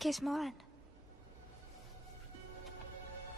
kes ma olen?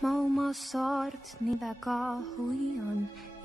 ma oma saart nii väga hoian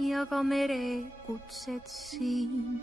ja ka merekutset siin.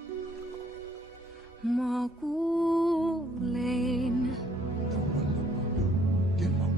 ma kuulen.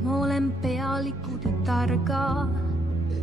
ma olen pealiku tütar ka,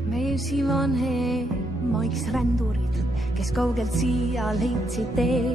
meie sivanemaiks rändurid, kes kaugelt siia leidsid tee.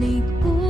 Neid kuulen.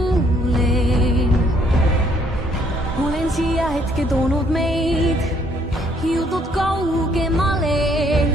sijaiset tunut meid. Hiutut kaukemalle,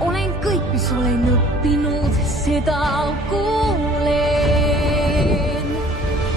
olen kõik, mis olen õppinud, seda kuulen.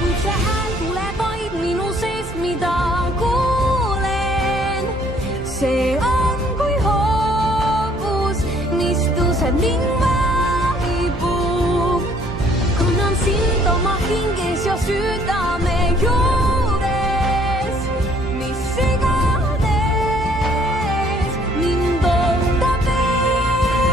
kuid see hääl tuleb vaid minu sees, mida kuulen. see on kui hoopus, mis tõuseb mind vaibub. kannan sind oma hinges ja südames.